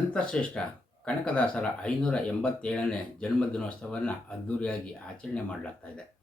ಸಂತಶ್ರೇಷ್ಠ ಕನಕದಾಸರ ಐನೂರ ಎಂಬತ್ತೇಳನೇ ಜನ್ಮದಿನೋತ್ಸವವನ್ನು ಅದ್ಧೂರಿಯಾಗಿ ಆಚರಣೆ ಮಾಡಲಾಗ್ತಾ ಇದೆ.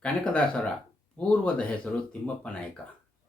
ಕನಕದಾಸರ ಪೂರ್ವದ ಹೆಸರು ತಿಮ್ಮಪ್ಪ ನಾಯಕ.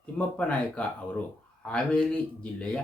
ತಿಮ್ಮಪ್ಪ ನಾಯಕ ಅವರು ಹಾವೇರಿ ಜಿಲ್ಲೆಯ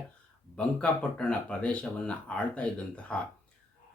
ಬಂಕಾಪಟ್ಟಣ ಪ್ರದೇಶವನ್ನು ಆಳ್ತಾ ಇದ್ದಂತಹ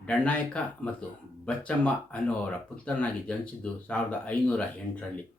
ಡಣ್ಣಾಯಕ ಮತ್ತು ಬಚ್ಚಮ್ಮ ಅನ್ನುವರ ಪುತ್ರನಾಗಿ ಜನಿಸಿದ್ದು ಸಾವಿರದ ಐನೂರ ಎಂಟರಲ್ಲಿ.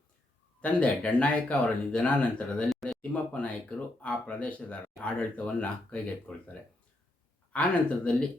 ತಂದೆ ಡಣ್ಣಾಯಕ ಅವರ ನಿಧನಾನಂತರದಲ್ಲಿ ತಿಮ್ಮಪ್ಪ ನಾಯಕರು ಆ ಪ್ರದೇಶದ ಆಡಳಿತವನ್ನು ಕೈಗೆತ್ತಿಕೊಳ್ತಾರೆ. ಆ ನಂತರದಲ್ಲಿ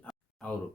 ಅವರು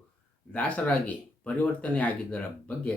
ದಾಸರಾಗಿ ಪರಿವರ್ತನೆ ಆಗಿದ್ದರ ಬಗ್ಗೆ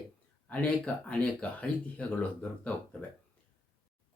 ಅನೇಕ ಅನೇಕ ಐತಿಹ್ಯಗಳು ದೊರಕ್ತಾ ಹೋಗ್ತವೆ.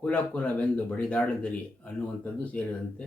ಕುಲ ಕುಲವೆಂದು ಬಡಿದಾಡದಿರಿ ಅನ್ನುವಂಥದ್ದು ಸೇರಿದಂತೆ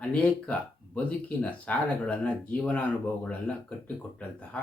ಅನೇಕ ಬದುಕಿನ ಸಾರಗಳನ್ನು, ಜೀವನಾನುಭವಗಳನ್ನು ಕಟ್ಟಿಕೊಟ್ಟಂತಹ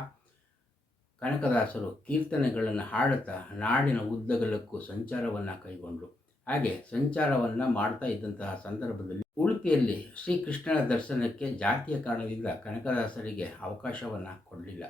ಕನಕದಾಸರು ಕೀರ್ತನೆಗಳನ್ನು ಹಾಡುತ್ತಾ ನಾಡಿನ ಉದ್ದಗಲಕ್ಕೂ ಸಂಚಾರವನ್ನು ಕೈಗೊಂಡರು. ಹಾಗೆ ಸಂಚಾರವನ್ನು ಮಾಡ್ತಾ ಇದ್ದಂತಹ ಸಂದರ್ಭದಲ್ಲಿ ಉಡುಪಿಯಲ್ಲಿ ಶ್ರೀಕೃಷ್ಣನ ದರ್ಶನಕ್ಕೆ ಜಾತಿಯ ಕಾರಣದಿಂದ ಕನಕದಾಸರಿಗೆ ಅವಕಾಶವನ್ನು ಕೊಡಲಿಲ್ಲ.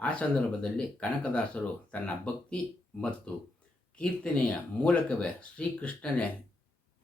ಆ ಸಂದರ್ಭದಲ್ಲಿ ಕನಕದಾಸರು ತನ್ನ ಭಕ್ತಿ ಮತ್ತು ಕೀರ್ತನೆಯ ಮೂಲಕವೇ ಶ್ರೀಕೃಷ್ಣನೇ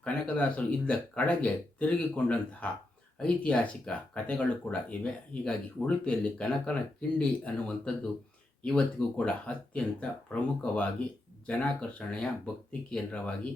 ಕನಕದಾಸರು ಇದ್ದ ಕಡೆಗೆ ತಿರುಗಿಕೊಂಡಂತಹ ಐತಿಹಾಸಿಕ ಕಥೆಗಳು ಕೂಡ ಇವೆ. ಹೀಗಾಗಿ ಉಡುಪಿಯಲ್ಲಿ ಕನಕನ ಕಿಂಡಿ ಅನ್ನುವಂಥದ್ದು ಇವತ್ತಿಗೂ ಕೂಡ ಅತ್ಯಂತ ಪ್ರಮುಖವಾಗಿ ಜನಾಕರ್ಷಣೆಯ ಭಕ್ತಿ ಕೇಂದ್ರವಾಗಿ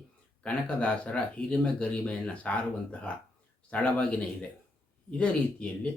ಕನಕದಾಸರ ಹಿರಿಮೆ ಗರಿಮೆಯನ್ನು ಸಾರುವಂತಹ ಸ್ಥಳವಾಗಿಯೇ ಇದೆ. ಇದೇ ರೀತಿಯಲ್ಲಿ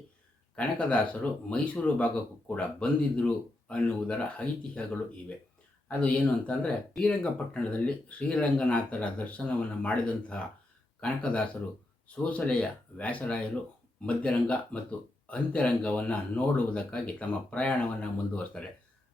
ಕನಕದಾಸರು ಮೈಸೂರು ಭಾಗಕ್ಕೂ ಕೂಡ ಬಂದಿದ್ದರು ಅನ್ನುವುದರ ಐತಿಹ್ಯಗಳು ಇವೆ. ಅದು ಏನು ಅಂತಂದರೆ ಶ್ರೀರಂಗಪಟ್ಟಣದಲ್ಲಿ ಶ್ರೀರಂಗನಾಥರ ದರ್ಶನವನ್ನು ಮಾಡಿದಂತಹ ಕನಕದಾಸರು ಸೋಸಲೆಯ ವ್ಯಾಸರಾಯರು ಮಧ್ಯರಂಗ ಮತ್ತು ಅಂತ್ಯರಂಗವನ್ನು ನೋಡುವುದಕ್ಕಾಗಿ ತಮ್ಮ ಪ್ರಯಾಣವನ್ನು ಮುಂದುವರಿಸ್ತಾರೆ.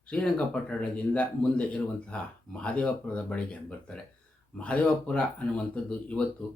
ಶ್ರೀರಂಗಪಟ್ಟಣದಿಂದ ಮುಂದೆ ಇರುವಂತಹ ಮಹಾದೇವಪುರದ ಬಳಿಗೆ ಬರ್ತಾರೆ. ಮಹದೇವಪುರ ಅನ್ನುವಂಥದ್ದು ಇವತ್ತು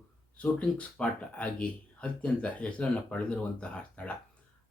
ಶೂಟಿಂಗ್ ಸ್ಪಾಟ್ ಆಗಿ ಅತ್ಯಂತ ಹೆಸರನ್ನು ಪಡೆದಿರುವಂತಹ ಸ್ಥಳ.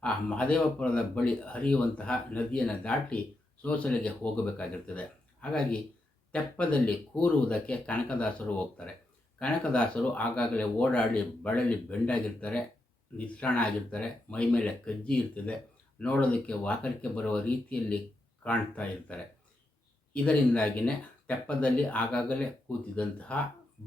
ಆ ಮಹದೇವಪುರದ ಬಳಿ ಹರಿಯುವಂತಹ ನದಿಯನ್ನು ದಾಟಿ ಸೋಸಲೆಗೆ ಹೋಗಬೇಕಾಗಿರ್ತದೆ. ಹಾಗಾಗಿ ತೆಪ್ಪದಲ್ಲಿ ಕೂರುವುದಕ್ಕೆ ಕನಕದಾಸರು ಹೋಗ್ತಾರೆ. ಕನಕದಾಸರು ಆಗಾಗಲೇ ಓಡಾಡಿ ಬಳಲಿ ಬೆಂಡಾಗಿರ್ತಾರೆ ನಿತ್ರಾಣ ಆಗಿರ್ತಾರೆ, ಮೈ ಮೇಲೆ ಕಜ್ಜಿ ಇರ್ತದೆ. ನೋಡೋದಕ್ಕೆ ವಾಕರಿಕೆ ಬರುವ ರೀತಿಯಲ್ಲಿ ಕಾಣ್ತಾ ಇರ್ತಾರೆ. ಇದರಿಂದಾಗಿಯೇ ತೆಪ್ಪದಲ್ಲಿ ಆಗಾಗಲೇ ಕೂತಿದ್ದಂತಹ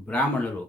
ಬ್ರಾಹ್ಮಣರು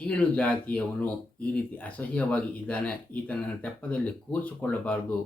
ಕೀಳು ಜಾತಿಯವನು ಈ ರೀತಿ ಅಸಹ್ಯವಾಗಿ ಇದ್ದಾನೆ, ಈತನನ್ನು ತೆಪ್ಪದಲ್ಲಿ ಕೂರಿಸಿಕೊಳ್ಳಬಾರದು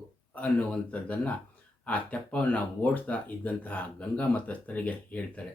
ಅನ್ನುವಂಥದ್ದನ್ನು ಆ ತೆಪ್ಪವನ್ನು ಓಡಿಸ್ತಾ ಇದ್ದಂತಹ ಗಂಗಾ ಮತಸ್ಥರಿಗೆ ಹೇಳ್ತಾರೆ.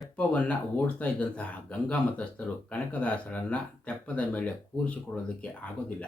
ತೆಪ್ಪವನ್ನು ಓಡಿಸ್ತಾ ಇದ್ದಂತಹ ಗಂಗಾ ಮತಸ್ಥರು ಕನಕದಾಸರನ್ನು ತೆಪ್ಪದ ಮೇಲೆ ಕೂರಿಸಿಕೊಳ್ಳೋದಕ್ಕೆ ಆಗೋದಿಲ್ಲ.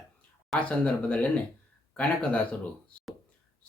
ಆ ಸಂದರ್ಭದಲ್ಲೇ ಕನಕದಾಸರು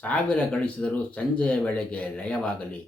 ಸಾವಿರ ಗಳಿಸಿದರೂ ಸಂಜೆಯ ವೇಳೆಗೆ ಲಯವಾಗಲಿ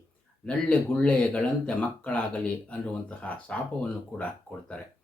ನಳ್ಳೆ ಗುಳ್ಳೆಯಗಳಂತೆ ಮಕ್ಕಳಾಗಲಿ ಅನ್ನುವಂತಹ ಶಾಪವನ್ನು ಕೂಡ ಕೊಡ್ತಾರೆ.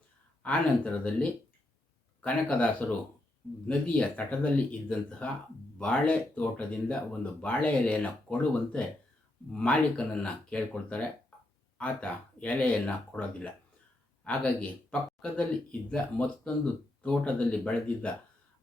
ಆ ನಂತರದಲ್ಲಿ ಕನಕದಾಸರು ನದಿಯ ತಟದಲ್ಲಿ ಇದ್ದಂತಹ ಬಾಳೆ ತೋಟದಿಂದ ಒಂದು ಬಾಳೆ ಎಲೆಯನ್ನು ಕೊಡುವಂತೆ ಮಾಲೀಕನನ್ನು ಕೇಳಿಕೊಳ್ತಾರೆ. ಆತ ಎಲೆಯನ್ನು ಕೊಡೋದಿಲ್ಲ. ಹಾಗಾಗಿ ಪಕ್ಕದಲ್ಲಿ ಇದ್ದ ಮತ್ತೊಂದು ತೋಟದಲ್ಲಿ ಬೆಳೆದಿದ್ದ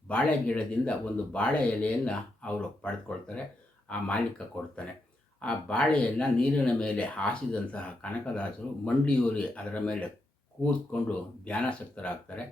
ಬಾಳೆ ಗಿಡದಿಂದ ಒಂದು ಬಾಳೆ ಎಲೆಯನ್ನು ಅವರು ಪಡೆದುಕೊಳ್ತಾರೆ. ಆ ಮಾಲೀಕ ಕೊಡ್ತಾನೆ. ಆ ಬಾಳೆಯನ್ನು ನೀರಿನ ಮೇಲೆ ಹಾಸಿದಂತಹ ಕನಕದಾಸರು ಮಂಡಿಯೂರಿ ಅದರ ಮೇಲೆ ಕೂತ್ಕೊಂಡು ಧ್ಯಾನಾಸಕ್ತರಾಗ್ತಾರೆ.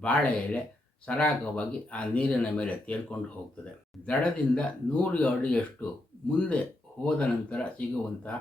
ಬಾಳೆ ಎಲೆ ಸರಾಗವಾಗಿ ಆ ನೀರಿನ ಮೇಲೆ ತೇಲ್ಕೊಂಡು ಹೋಗ್ತದೆ. ದಡದಿಂದ ನೂರು ಅಡಿಯಷ್ಟು ಮುಂದೆ ಹೋದ ನಂತರ ಸಿಗುವಂತಹ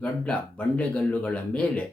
ದೊಡ್ಡ ಬಂಡೆಗಲ್ಲುಗಳ ಮೇಲೆ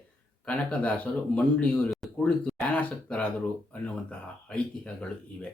ಕನಕದಾಸರು ಮಂಡಿಯೂರಿ ಕುಳಿತು ಧ್ಯಾನಾಸಕ್ತರಾದರು ಅನ್ನುವಂತಹ ಐತಿಹ್ಯಗಳು ಇವೆ.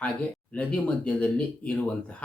ಹಾಗೆ ನದಿ ಮಧ್ಯದಲ್ಲಿ ಇರುವಂತಹ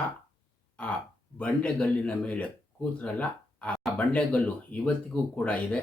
ಆ ಬಂಡೆಗಲ್ಲಿನ ಮೇಲೆ ಕೂತ್ರಲ್ಲ, ಆ ಬಂಡೆಗಲ್ಲು ಇವತ್ತಿಗೂ ಕೂಡ ಇದೆ.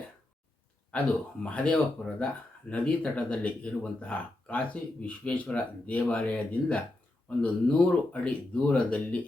ಅದು ಮಹದೇವಪುರದ ನದಿ ತಟದಲ್ಲಿ ಇರುವಂತಹ ಕಾಶಿ ವಿಶ್ವೇಶ್ವರ ದೇವಾಲಯದಿಂದ ಒಂದು ನೂರು ಅಡಿ ದೂರದಲ್ಲಿ,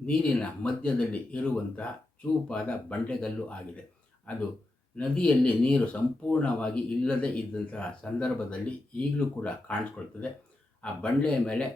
ನೀರಿನ ಮಧ್ಯದಲ್ಲಿ ಇರುವಂತಹ ಚೂಪಾದ ಬಂಡೆಗಲ್ಲು ಆಗಿದೆ. ಅದು ನದಿಯಲ್ಲಿ ನೀರು ಸಂಪೂರ್ಣವಾಗಿ ಇಲ್ಲದೆ ಇದ್ದಂತಹ ಸಂದರ್ಭದಲ್ಲಿ ಈಗಲೂ ಕೂಡ ಕಾಣಿಸ್ಕೊಳ್ತದೆ. ಆ ಬಂಡೆಯ ಮೇಲೆ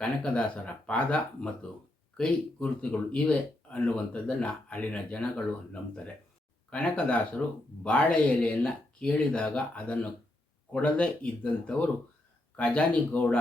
ಕನಕದಾಸರ ಪಾದ ಮತ್ತು ಕೈ ಗುರುತುಗಳು ಇವೆ ಅನ್ನುವಂಥದ್ದನ್ನು ಅಲ್ಲಿನ ಜನಗಳು ನಂಬ್ತಾರೆ. ಕನಕದಾಸರು ಬಾಳೆ ಎಲೆಯನ್ನು ಕೇಳಿದಾಗ ಅದನ್ನು ಕೊಡದೇ ಇದ್ದಂಥವರು ಖಜಾನಿಗೌಡ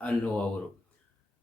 ಅನ್ನುವವರು.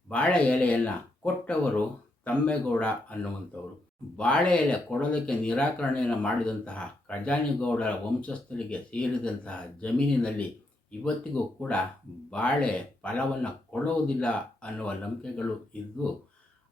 ಬಾಳೆ ಎಲೆಯನ್ನು ಕೊಟ್ಟವರು ತಮ್ಮೇಗೌಡ ಅನ್ನುವಂಥವರು. ಬಾಳೆ ಎಲೆ ಕೊಡೋದಕ್ಕೆ ನಿರಾಕರಣೆಯನ್ನು ಮಾಡಿದಂತಹ ಖಜಾನಿಗೌಡರ ವಂಶಸ್ಥರಿಗೆ ಸೇರಿದಂತಹ ಜಮೀನಿನಲ್ಲಿ ಇವತ್ತಿಗೂ ಕೂಡ ಬಾಳೆ ಫಲವನ್ನು ಕೊಡುವುದಿಲ್ಲ ಅನ್ನುವ ನಂಬಿಕೆಗಳು ಇದ್ದು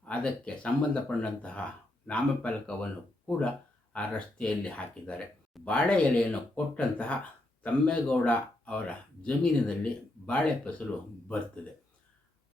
ಅದಕ್ಕೆ ಸಂಬಂಧಪಟ್ಟಂತಹ ನಾಮಫಲಕವನ್ನು ಕೂಡ ಆ ರಸ್ತೆಯಲ್ಲಿ ಹಾಕಿದ್ದಾರೆ. ಬಾಳೆ ಎಲೆಯನ್ನು ಕೊಟ್ಟಂತಹ ತಮ್ಮೇಗೌಡ ಅವರ ಜಮೀನಿನಲ್ಲಿ ಬಾಳೆ ಫಸಲು ಬರ್ತದೆ.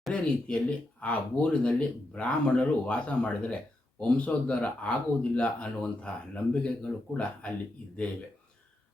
ಅದೇ ರೀತಿಯಲ್ಲಿ ಆ ಊರಿನಲ್ಲಿ ಬ್ರಾಹ್ಮಣರು ವಾಸ ಮಾಡಿದರೆ ವಂಶೋದ್ಧಾರ ಆಗುವುದಿಲ್ಲ ಅನ್ನುವಂತಹ ನಂಬಿಕೆಗಳು ಕೂಡ ಅಲ್ಲಿ ಇದ್ದೇ ಇವೆ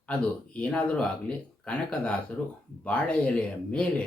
ಅದು ಏನಾದರೂ ಆಗಲಿ ಕನಕದಾಸರು ಬಾಳೆ ಎಲೆಯ ಮೇಲೆ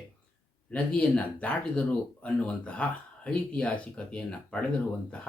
ನದಿಯನ್ನು ದಾಟಿದರು ಅನ್ನುವಂತಹ ಐತಿಹಾಸಿಕತೆಯನ್ನು ಪಡೆದಿರುವಂತಹ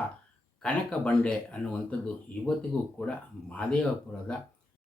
ಕನಕ ಬಂಡೆ ಅನ್ನುವಂಥದ್ದು ಇವತ್ತಿಗೂ ಕೂಡ ಮಹದೇವಪುರದ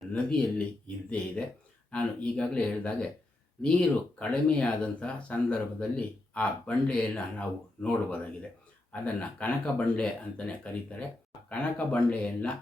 ನದಿಯಲ್ಲಿ ಇದ್ದೇ ಇದೆ. ನಾನು ಈಗಾಗಲೇ ಹೇಳಿದಾಗೆ ನೀರು ಕಡಿಮೆಯಾದಂತಹ ಸಂದರ್ಭದಲ್ಲಿ ಆ ಬಂಡೆಯನ್ನು ನಾವು ನೋಡಬಹುದಾಗಿದೆ. ಅದನ್ನು ಕನಕ ಬಂಡೆ ಅಂತಲೇ ಕರೀತಾರೆ. ಕನಕ ಬಂಡೆಯನ್ನು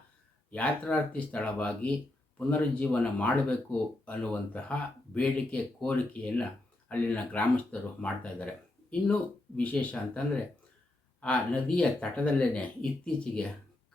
ಯಾತ್ರಾರ್ಥಿ ಸ್ಥಳವಾಗಿ ಪುನರುಜ್ಜೀವನ ಮಾಡಬೇಕು ಅನ್ನುವಂತಹ ಬೇಡಿಕೆ, ಕೋರಿಕೆಯನ್ನು ಅಲ್ಲಿನ ಗ್ರಾಮಸ್ಥರು ಮಾಡ್ತಾ ಇದ್ದಾರೆ. ಇನ್ನೂ ವಿಶೇಷ ಅಂತಂದರೆ ಆ ನದಿಯ ತಟದಲ್ಲೇ ಇತ್ತೀಚೆಗೆ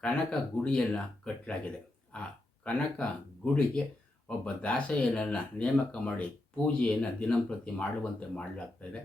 ಕನಕ ಗುಡಿಯನ್ನು ಕಟ್ಟಲಾಗಿದೆ ಆ ಕನಕ ಗುಡಿಗೆ ಒಬ್ಬ ದಾಸಯ್ಯನನ್ನು ನೇಮಕ ಮಾಡಿ ಪೂಜೆಯನ್ನು ದಿನಂಪ್ರತಿ ಮಾಡುವಂತೆ ಮಾಡಲಾಗ್ತಾಯಿದೆ.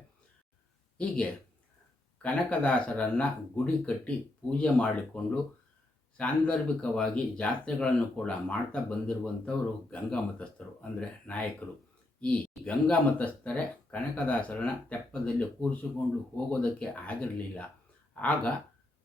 ಹೀಗೆ ಕನಕದಾಸರನ್ನು ಗುಡಿ ಕಟ್ಟಿ ಪೂಜೆ ಮಾಡಿಕೊಂಡು ಸಾಂದರ್ಭಿಕವಾಗಿ ಜಾತ್ರೆಗಳನ್ನು ಕೂಡ ಮಾಡ್ತಾ ಬಂದಿರುವಂಥವರು ಗಂಗಾ ಮತಸ್ಥರು ಅಂದರೆ ನಾಯಕರು. ಈ ಗಂಗಾ ಮತಸ್ಥರೇ ಕನಕದಾಸರನ್ನ ತೆಪ್ಪದಲ್ಲಿ ಕೂರಿಸಿಕೊಂಡು ಹೋಗೋದಕ್ಕೆ ಆಗಿರಲಿಲ್ಲ. ಆಗ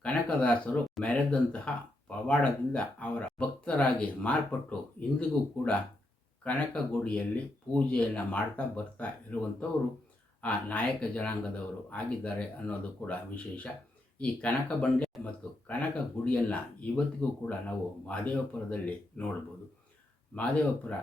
ಕನಕದಾಸರು ಮೆರೆದಂತಹ ಪವಾಡದಿಂದ ಅವರ ಭಕ್ತರಾಗಿ ಮಾರ್ಪಟ್ಟು ಇಂದಿಗೂ ಕೂಡ ಕನಕ ಗುಡಿಯಲ್ಲಿ ಪೂಜೆಯನ್ನು ಮಾಡ್ತಾ ಬರ್ತಾ ಇರುವಂಥವರು ಆ ನಾಯಕ ಜನಾಂಗದವರು ಆಗಿದ್ದಾರೆ ಅನ್ನೋದು ಕೂಡ ವಿಶೇಷ. ಈ ಕನಕ ಬಂಡೆ ಮತ್ತು ಕನಕ ಗುಡಿಯನ್ನು ಇವತ್ತಿಗೂ ಕೂಡ ನಾವು ಮಹದೇವಪುರದಲ್ಲಿ ನೋಡ್ಬೋದು. ಮಹದೇವಪುರ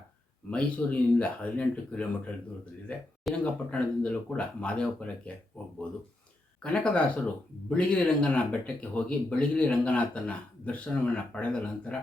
ಮೈಸೂರಿನಿಂದ ಹದಿನೆಂಟು ಕಿಲೋಮೀಟರ್ ದೂರದಲ್ಲಿದೆ. ಶ್ರೀರಂಗಪಟ್ಟಣದಿಂದಲೂ ಕೂಡ ಮಾದೇವಪುರಕ್ಕೆ ಹೋಗ್ಬೋದು. ಕನಕದಾಸರು ಬಿಳಿಗಿರಿ ರಂಗನ ಬೆಟ್ಟಕ್ಕೆ ಹೋಗಿ ಬಿಳಿಗಿರಿ ರಂಗನಾಥನ ದರ್ಶನವನ್ನು ಪಡೆದ ನಂತರ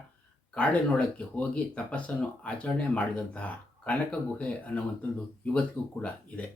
ಕಾಡಿನೊಳಕ್ಕೆ ಹೋಗಿ ತಪಸ್ಸನ್ನು ಆಚರಣೆ ಮಾಡಿದಂತಹ ಕನಕ ಗುಹೆ ಅನ್ನುವಂಥದ್ದು ಇವತ್ತಿಗೂ ಕೂಡ ಇದೆ.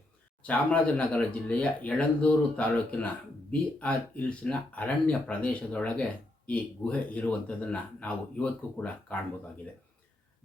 ಚಾಮರಾಜನಗರ ಜಿಲ್ಲೆಯ ಯಳಂದೂರು ತಾಲೂಕಿನ ಬಿ ಆರ್ ಹಿಲ್ಸ್ನ ಅರಣ್ಯ ಪ್ರದೇಶದೊಳಗೆ ಈ ಗುಹೆ ಇರುವಂಥದ್ದನ್ನು ನಾವು ಇವತ್ತಿಗೂ ಕೂಡ ಕಾಣ್ಬೋದಾಗಿದೆ.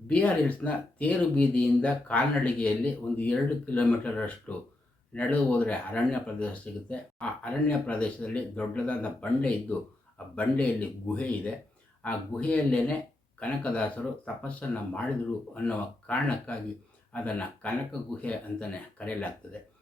ಬಿ ಆರ್ ಹಿಲ್ಸ್ನ ತೇರು ಬೀದಿಯಿಂದ ಕಾಲ್ನಡಿಗೆಯಲ್ಲಿ ಒಂದು ಎರಡು ಕಿಲೋಮೀಟರಷ್ಟು ನಡೆದು ಹೋದರೆ ಅರಣ್ಯ ಪ್ರದೇಶ ಸಿಗುತ್ತೆ. ಆ ಅರಣ್ಯ ಪ್ರದೇಶದಲ್ಲಿ ದೊಡ್ಡದಾದ ಬಂಡೆ ಇದ್ದು ಆ ಬಂಡೆಯಲ್ಲಿ ಗುಹೆ ಇದೆ. ಆ ಗುಹೆಯಲ್ಲೇ ಕನಕದಾಸರು ತಪಸ್ಸನ್ನು ಮಾಡಿದರು ಅನ್ನುವ ಕಾರಣಕ್ಕಾಗಿ ಅದನ್ನು ಕನಕ ಗುಹೆ ಅಂತಲೇ ಕರೆಯಲಾಗ್ತದೆ.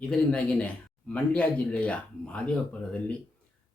ಇದರಿಂದಾಗಿಯೇ ಮಂಡ್ಯ ಜಿಲ್ಲೆಯ ಮಹದೇವಪುರದಲ್ಲಿ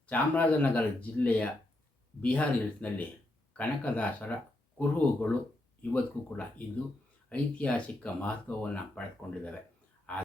ಚಾಮರಾಜನಗರ ಜಿಲ್ಲೆಯ ಬಿಹಾರ್ ಹಿಲ್ಸ್ನಲ್ಲಿ ಕನಕದಾಸರ ಕುರುಹುಗಳು ಇವತ್ತಿಗೂ ಕೂಡ ಇದು ಐತಿಹಾಸಿಕ ಮಹತ್ವವನ್ನು ಪಡೆದುಕೊಂಡಿದ್ದಾವೆ.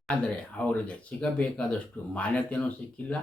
ಆದರೆ ಅವುಗಳಿಗೆ ಸಿಗಬೇಕಾದಷ್ಟು ಮಾನ್ಯತೆಯೂ ಸಿಕ್ಕಿಲ್ಲ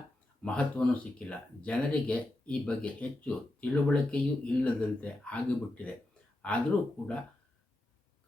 ಮಹತ್ವವೂ ಸಿಕ್ಕಿಲ್ಲ. ಜನರಿಗೆ ಈ ಬಗ್ಗೆ ಹೆಚ್ಚು ತಿಳುವಳಿಕೆಯೂ ಇಲ್ಲದಂತೆ ಆಗಿಬಿಟ್ಟಿದೆ. ಆದರೂ ಕೂಡ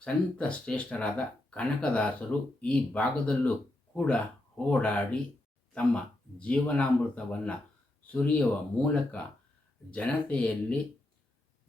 ಸಂತ ಶ್ರೇಷ್ಠರಾದ ಕನಕದಾಸರು ಈ ಭಾಗದಲ್ಲೂ ಕೂಡ ಓಡಾಡಿ ತಮ್ಮ ಜೀವನಾಮೃತವನ್ನು ಸುರಿಯುವ ಮೂಲಕ ಜನತೆಯಲ್ಲಿ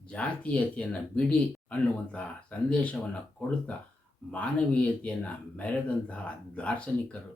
ಜಾತೀಯತೆಯನ್ನು ಬಿಡಿ ಅನ್ನುವಂತಹ ಸಂದೇಶವನ್ನು ಕೊಡುತ್ತಾ ಮಾನವೀಯತೆಯನ್ನು ಮೆರೆದಂತಹ ದಾರ್ಶನಿಕರು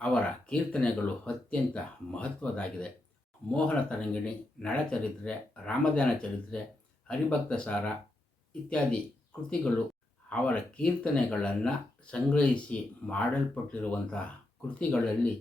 ಅವರ ಕೀರ್ತನೆಗಳು ಅತ್ಯಂತ ಮಹತ್ವದಾಗಿದೆ ಮೋಹನ ತರಂಗಿಣಿ, ನಳಚರಿತ್ರೆ, ರಾಮದಾನ ಚರಿತ್ರೆ, ಹರಿಭಕ್ತ ಸಾರ ಇತ್ಯಾದಿ ಕೃತಿಗಳು ಅವರ ಕೀರ್ತನೆಗಳನ್ನು ಸಂಗ್ರಹಿಸಿ ಮಾಡಲ್ಪಟ್ಟಿರುವಂತಹ ಕೃತಿಗಳಲ್ಲಿ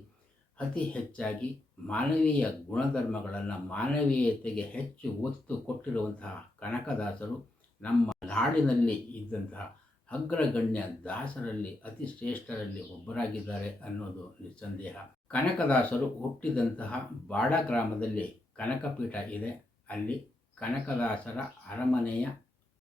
ಅತಿ ಹೆಚ್ಚಾಗಿ ಮಾನವೀಯ ಗುಣಧರ್ಮಗಳನ್ನು ಮಾನವೀಯತೆಗೆ ಹೆಚ್ಚು ಒತ್ತು ಕೊಟ್ಟಿರುವಂತಹ ಕನಕದಾಸರು ನಮ್ಮ ನಾಡಿನಲ್ಲಿ ಇದ್ದಂತಹ ಅಗ್ರಗಣ್ಯ ದಾಸರಲ್ಲಿ, ಅತಿ ಶ್ರೇಷ್ಠರಲ್ಲಿ ಒಬ್ಬರಾಗಿದ್ದಾರೆ ಅನ್ನೋದು ನಿಸ್ಸಂದೇಹ. ಕನಕದಾಸರು ಹುಟ್ಟಿದಂತಹ ಬಾಡ ಗ್ರಾಮದಲ್ಲಿ ಕನಕಪೀಠ ಇದೆ. ಅಲ್ಲಿ ಕನಕದಾಸರ ಅರಮನೆಯ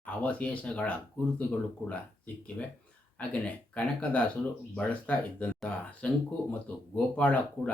ಅವಶೇಷಗಳ ಗುರುತುಗಳು ಕೂಡ ಸಿಕ್ಕಿವೆ. ಹಾಗೆಯೇ ಕನಕದಾಸರು ಬಳಸ್ತಾ ಇದ್ದಂತಹ ಶಂಕು ಮತ್ತು ಗೋಪಾಳ ಕೂಡ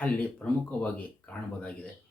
ಅಲ್ಲಿ ಪ್ರಮುಖವಾಗಿ ಕಾಣಬಹುದಾಗಿದೆ.